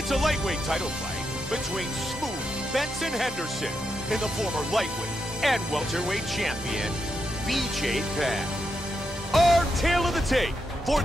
It's a lightweight title fight between Smooth Benson Henderson and the former lightweight and welterweight champion, BJ Penn. Our tale of the tape for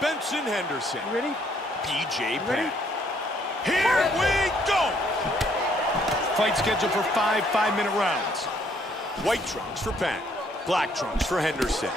Benson Henderson. You ready? BJ You ready? Penn. Here we go! Fight scheduled for five five-minute rounds. White trunks for Penn. Black trunks for Henderson.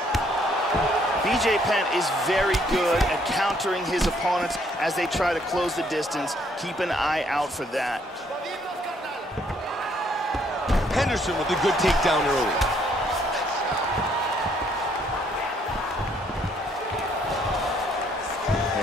BJ Penn is very good at countering his opponents as they try to close the distance. Keep an eye out for that. Henderson with a good takedown early.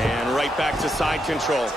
And right back to side control.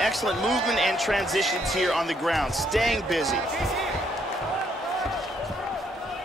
Excellent movement and transitions here on the ground, staying busy.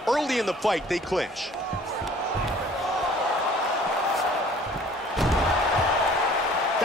Early in the fight, they clinch.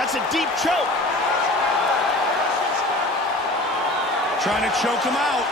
That's a deep choke. Trying to choke him out.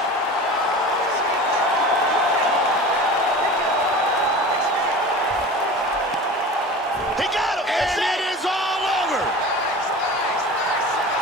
He got him. That's And it. it is all over.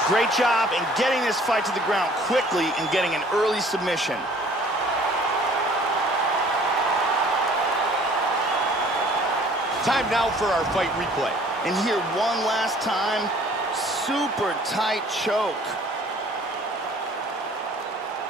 Great job in getting this fight to the ground quickly and getting an early submission. Time now for our fight replay. And here one last time, super tight choke.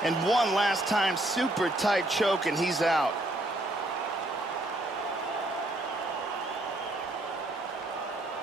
And one last time, super tight choke, and he's out.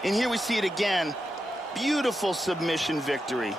And here we see it again. Beautiful submission victory.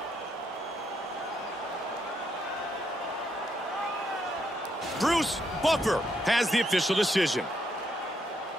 Bruce Buffer has the official decision.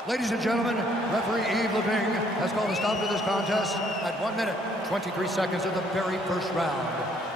Ladies and gentlemen, referee Yves Lavigne has called a stop to this contest at 1 minute, 23 seconds of the very first round.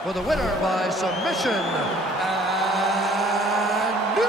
For the winner by submission, and new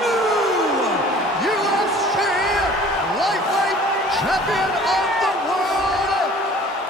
UFC lightweight champion of the world,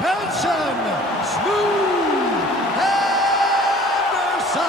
Benson Smooth Henderson!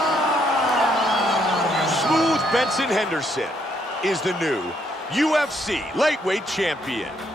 Smooth Benson Henderson is the new UFC lightweight champion.